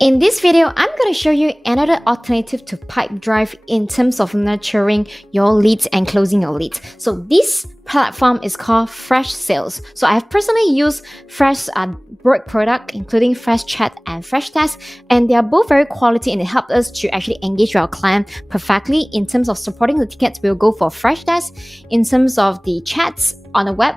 In this video, I'm going to show you another alternative to Pipedrive in terms of nurturing your leads and closing your leads. So this platform is called Fresh Sales. So I've personally used Fresh uh, work product, including Fresh Chat and Fresh Desk, and they are both very quality and it helped us to actually engage our client perfectly. In terms of supporting the tickets, we'll go for Fresh Desk. In terms of the chats on the web,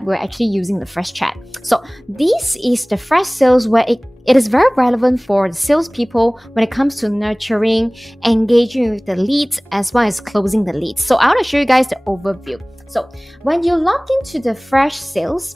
we're actually using the Fresh Chat. So this is the Fresh Sales where it it is very relevant for the salespeople when it comes to nurturing, engaging with the leads, as well as closing the leads. So I want to show you guys the overview. So when you log into the Fresh Sales,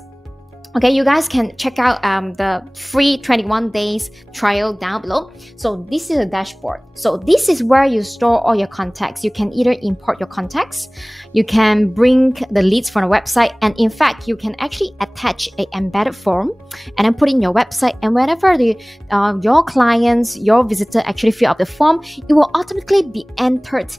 Okay, you guys can check out um, the free 21 days trial down below. So this is a dashboard. So this is where you store all your contacts. You can either import your contacts, you can bring the leads from the website, and in fact, you can actually attach a embedded form and then put in your website. And whenever the uh, your clients, your visitor actually fill up the form, it will automatically be entered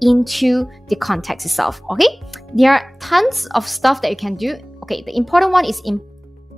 into the contacts itself. Okay, there are tons of stuff that you can do. Okay, the important one is in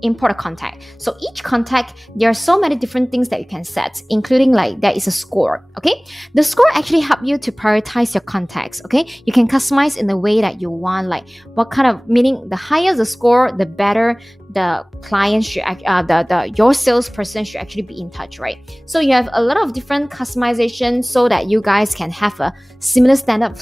import a contact. So each contact, there are so many different things that you can set, including like there is a score. Okay, the score actually help you to prioritize your contacts. Okay, you can customize in the way that you want, like what kind of meaning. The higher the score, the better the client should, uh, the the your salesperson should actually be in touch, right? So you have a lot of different customization so that you guys can have a similar standard of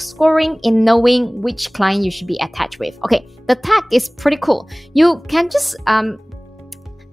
scoring in knowing which client you should be attached with. Okay, the tag is pretty cool. You can just um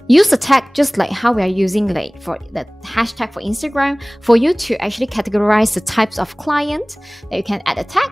use the tag just like how we are using like for the hashtag for Instagram for you to actually categorize the types of client that you can add a tag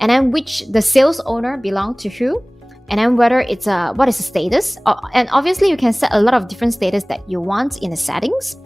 and then which the sales owner belong to who and then whether it's a what is the status and obviously you can set a lot of different status that you want in the settings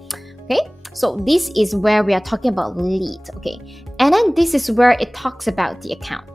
okay? So this is where we are talking about lead okay? And then this is where it talks about the account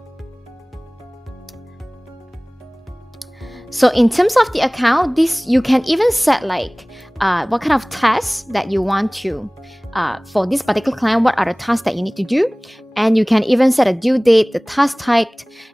So in terms of the account, this you can even set like uh, what kind of tasks that you want to uh, for this particular client. What are the tasks that you need to do, and you can even set a due date, the task type,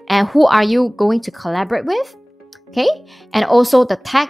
and who are you going to collaborate with. Okay, and also the tag,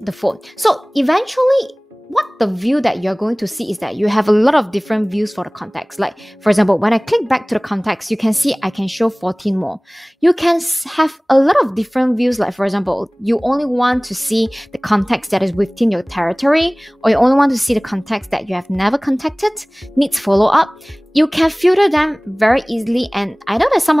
the phone. So eventually, what the view that you're going to see is that you have a lot of different views for the context. Like, for example, when I click back to the context, you can see I can show 14 more. You can have a lot of different views. Like, for example, you only want to see the context that is within your territory, or you only want to see the context that you have never contacted, needs follow up you can filter them very easily and i know that some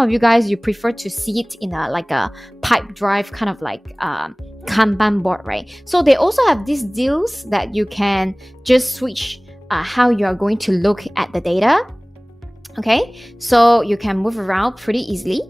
of you guys you prefer to see it in a like a Pipedrive kind of like um, kanban board right? So they also have these deals that you can just switch uh, how you are going to look at the data okay? So you can move around pretty easily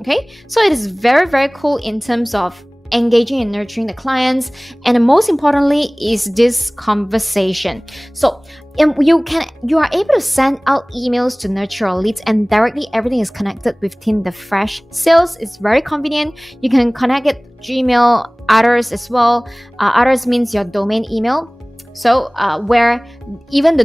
okay? So it is very very cool in terms of engaging and nurturing the clients and most importantly is this conversation. So and you can you are able to send out emails to nurture your leads and directly everything is connected within the fresh sales. It's very convenient. You can connect it gmail others as well uh, others means your domain email so uh, where even the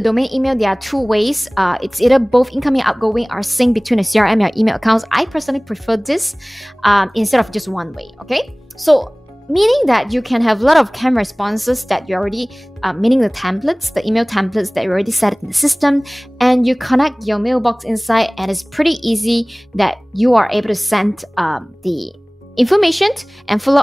domain email, there are two ways. Uh, it's either both incoming outgoing are synced between the CRM your email accounts. I personally prefer this um, instead of just one way. Okay. So meaning that you can have a lot of canned responses that you already, uh, meaning the templates, the email templates that you already set in the system, and you connect your mailbox inside, and it's pretty easy that you are able to send um, the information and follow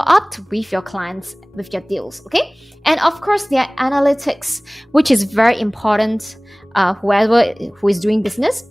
up with your clients with your deals. Okay, and of course, there are analytics, which is very important. Uh, whoever who is doing business,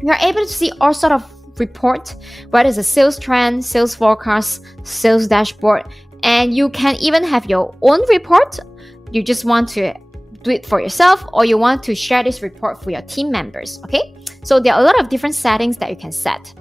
you're able to see all sort of report, whether it's a sales trend, sales forecast, sales dashboard, and you can even have your own report. You just want to do it for yourself or you want to share this report for your team members. Okay. So there are a lot of different settings that you can set.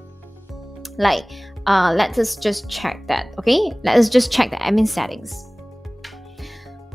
Like, uh, let us just check that. Okay. Let us just check the admin settings.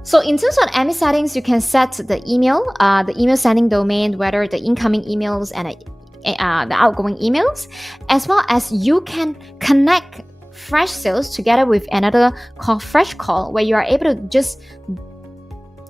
So in terms of admin settings, you can set the email, uh, the email sending domain, whether the incoming emails and uh, the outgoing emails, as well as you can connect fresh sales together with another called fresh call where you are able to just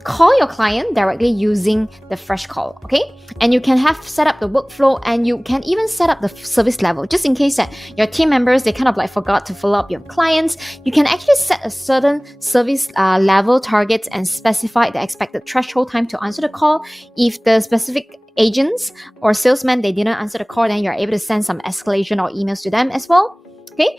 call your client directly using the fresh call okay? And you can have set up the workflow and you can even set up the service level just in case that your team members they kind of like forgot to follow up your clients. You can actually set a certain service uh, level targets and specify the expected threshold time to answer the call. If the specific agents or salesmen they didn't answer the call then you're able to send some escalation or emails to them as well okay?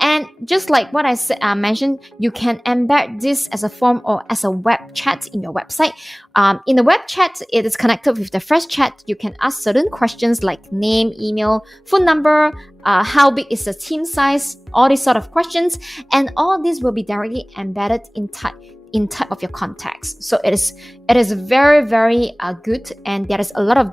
And just like what i said, uh, mentioned you can embed this as a form or as a web chat in your website. Um, in the web chat it is connected with the Fresh Chat. You can ask certain questions like name email phone number uh, how big is the team size all these sort of questions. And all these will be directly embedded in type in type of your contacts. So it is it is very very uh, good and there is a lot of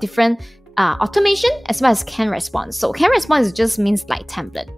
different uh, automation as well as canned response. So canned response just means like template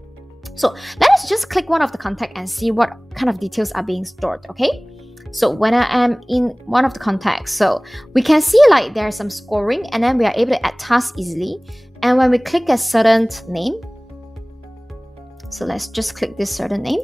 so let us just click one of the contact and see what kind of details are being stored, okay? So when I am in one of the contacts, so we can see like there's some scoring and then we are able to add tasks easily. And when we click a certain name, so let's just click this certain name.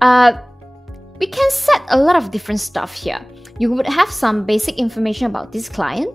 Uh, we can set a lot of different stuff here. You would have some basic information about this client.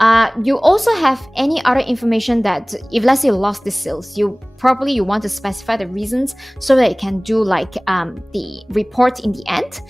Uh, you also have any other information that if let's say you lost the sales, you probably you want to specify the reasons so that you can do like um, the report in the end.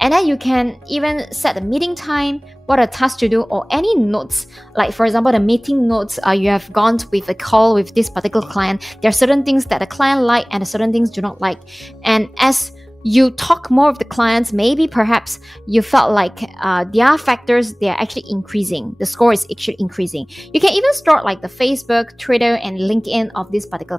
And then you can even set the meeting time, what a task to do, or any notes. Like for example, the meeting notes, uh, you have gone with a call with this particular client. There are certain things that the client like and certain things do not like. And as you talk more with the clients, maybe perhaps you felt like uh, there are factors they are actually increasing. The score is actually increasing. You can even start like the Facebook, Twitter, and LinkedIn of this particular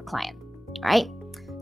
client, right?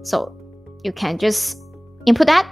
So you can just input that.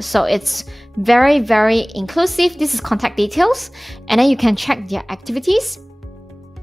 So it's very, very inclusive. This is contact details, and then you can check their activities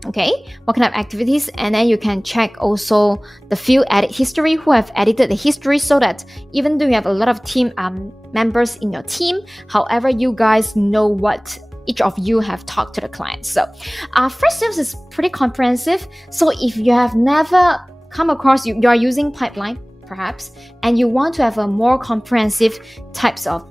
okay what kind of activities? And then you can check also the few edit history who have edited the history so that even though you have a lot of team um, members in your team however you guys know what each of you have talked to the client. So uh, Fresh Sales is pretty comprehensive. So if you have never come across you, you are using pipeline perhaps, and you want to have a more comprehensive types of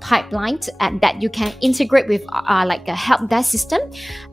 pipelines and that you can integrate with uh, like a help desk system.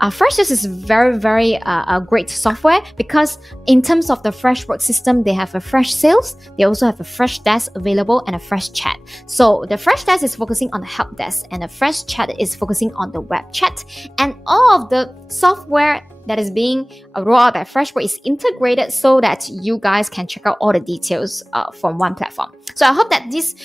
Uh, Freshdesk is very, very uh, a great software because in terms of the Freshwork system, they have a Fresh Sales, they also have a Fresh Desk available and a Fresh Chat. So the Fresh Desk is focusing on the help desk and the Fresh Chat is focusing on the web chat. And all of the software that is being rolled out by Freshwork is integrated so that you guys can check out all the details uh, from one platform. So I hope that this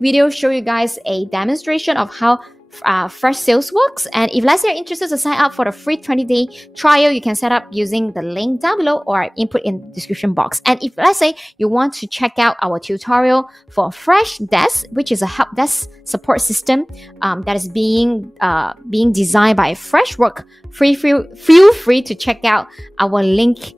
video show you guys a demonstration of how uh, fresh sales works. And if let's say you're interested to sign up for the free 20 day trial, you can set up using the link down below or input in the description box. And if let's say you want to check out our tutorial for Fresh Desk, which is a help desk support system um, that is being uh, being designed by Freshwork, free, free, feel free to check out our link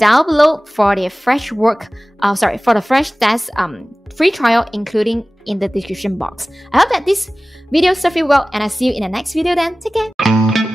down below for the fresh work uh, sorry for the fresh desk um, free trial including in the description box. I hope that this video served you well and i see you in the next video then. Take care